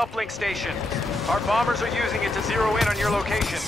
that uplink station. Our bombers are using it to zero in on your location.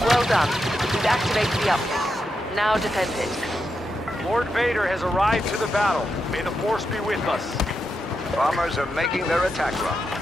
Well done. We've activated the uplink. Now defend it. Lord Vader has arrived to the battle. May the Force be with us. Bombers are making their attack run.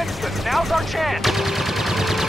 Now's our chance.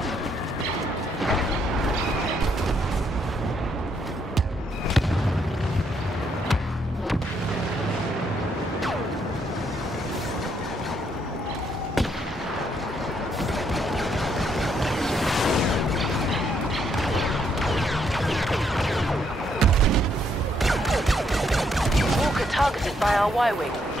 By our Y-Wing.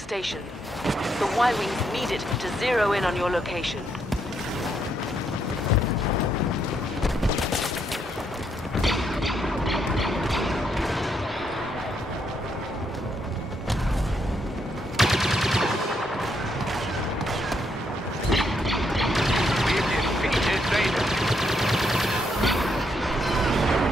Station. The Y-Wings need it to zero in on your location.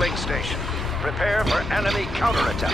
Uplink station. Prepare for enemy counterattack.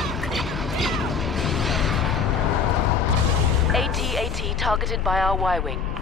AT-AT targeted by our Y-Wing.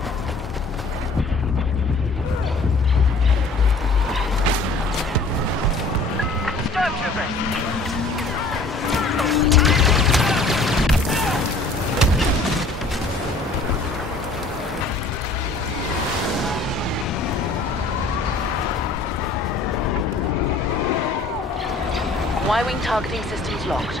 Y-wing targeting systems locked.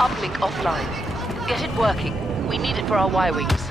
Uplink offline. Get it working. We need it for our Y-wings.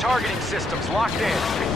Targeting systems locked in.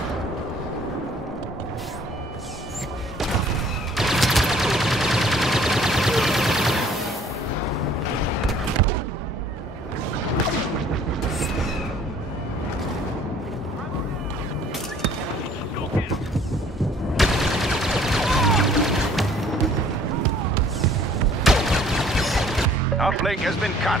Uplink has been cut.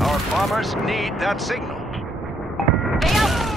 Our bombers need that signal. They up!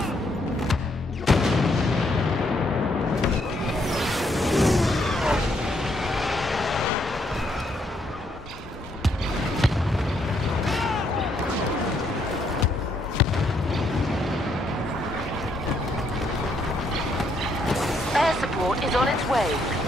Air support is on its way.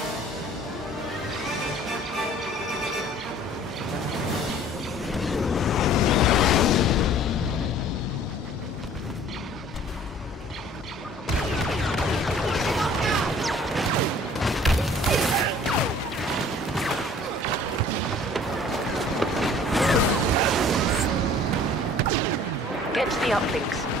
To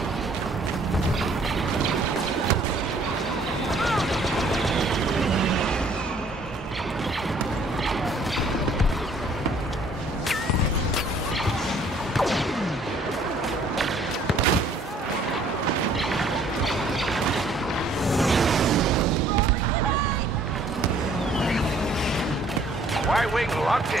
uplinks. Y-wing locked in.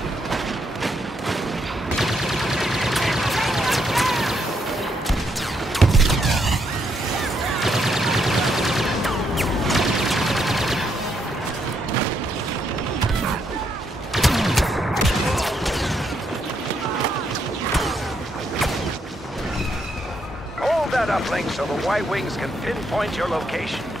Hold that uplink so the Y-wings can pinpoint your location.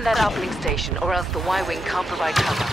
Defend that uplink station, or else the Y-Wing can't provide cover.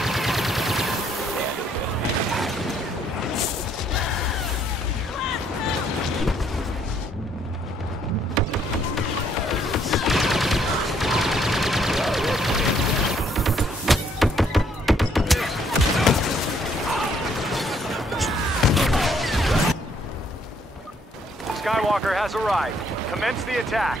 Skywalker has arrived. Commence the attack.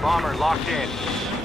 Bomber locked in.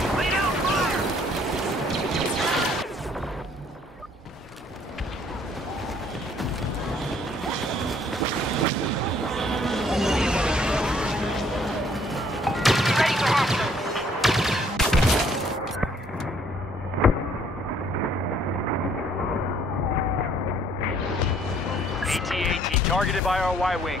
Targeted by our Y-Wing.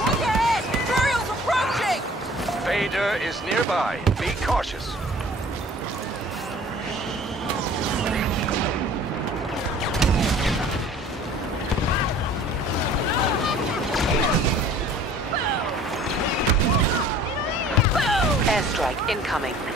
Look ahead! Imperial's approaching! Vader is nearby. Be cautious. Incoming.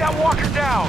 that walker down!